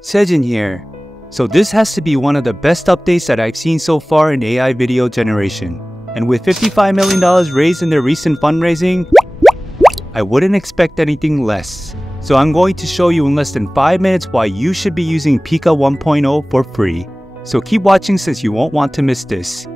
Sejin here. So this has to be one of the best updates that I've seen so far in AI video generation. And with $55 million raised in their recent fundraising, I wouldn't expect anything less. So I'm going to show you in less than 5 minutes why you should be using Pika 1.0 for free. So keep watching since you won't want to miss this.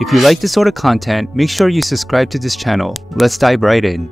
If you like this sort of content, make sure you subscribe to this channel. Let's dive right in.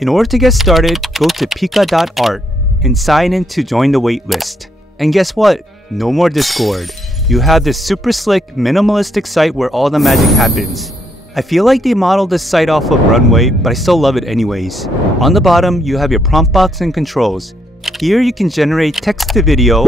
In order to get started, go to pika.art and sign in to join the waitlist. And guess what? No more Discord. You have this super slick, minimalistic site where all the magic happens. I feel like they modeled this site off of Runway, but I still love it anyways. On the bottom, you have your prompt box and controls. Here you can generate text to video,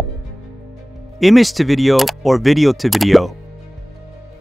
image to video, or video to video.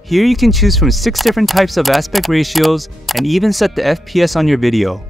Here you can choose from 6 different types of aspect ratios and even set the FPS on your video.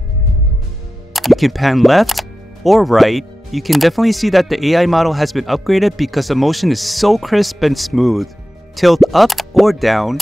You can pan left or right. You can definitely see that the AI model has been upgraded because the motion is so crisp and smooth. Tilt up or down.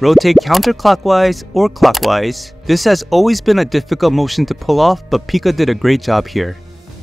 Rotate counterclockwise or clockwise. This has always been a difficult motion to pull off, but Pika did a great job here.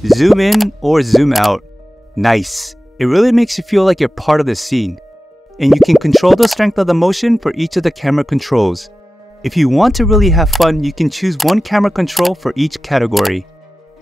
Zoom in or zoom out. Nice. It really makes you feel like you're part of the scene. And you can control the strength of the motion for each of the camera controls. If you want to really have fun, you can choose one camera control for each category.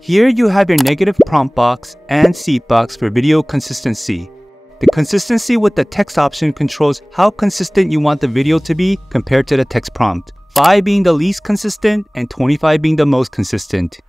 Here you have your negative prompt box and seed box for video consistency. The consistency with the text option controls how consistent you want the video to be compared to the text prompt. 5 being the least consistent and 25 being the most consistent.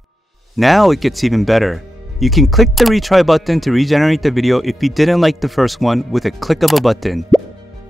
Now it gets even better. You can click the retry button to regenerate the video if you didn't like the first one with a click of a button.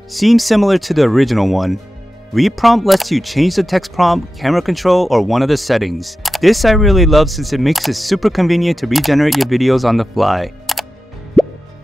Seems similar to the original one, Reprompt lets you change the text prompt, camera control, or one of the settings. This I really love since it makes it super convenient to regenerate your videos on the fly.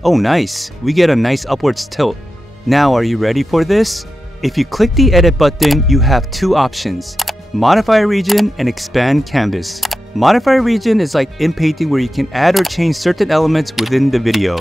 Oh nice, we get a nice upwards tilt. Now are you ready for this? If you click the edit button, you have two options. Modify region and expand canvas. Modify region is like inpainting where you can add or change certain elements within the video.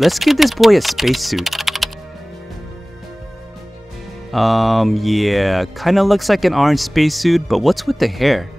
Let's give this boy a spacesuit. Um, yeah, kinda looks like an orange spacesuit, but what's with the hair?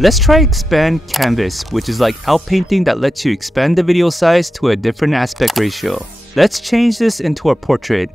Let's try expand canvas, which is like outpainting that lets you expand the video size to a different aspect ratio. Let's change this into a portrait.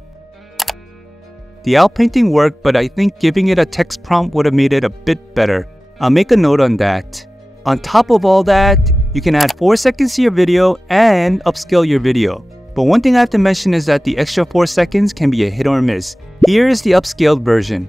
The outpainting worked, but I think giving it a text prompt would have made it a bit better. I'll make a note on that. On top of all that, you can add 4 seconds to your video and upscale your video. But one thing I have to mention is that the extra 4 seconds can be a hit or miss. Here is the upscaled version.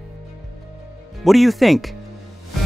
What do you think?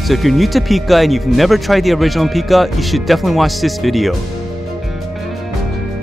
So if you're new to Pika and you've never tried the original Pika, you should definitely watch this video.